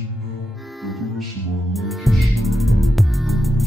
Regina, the rest of my life is straight. up.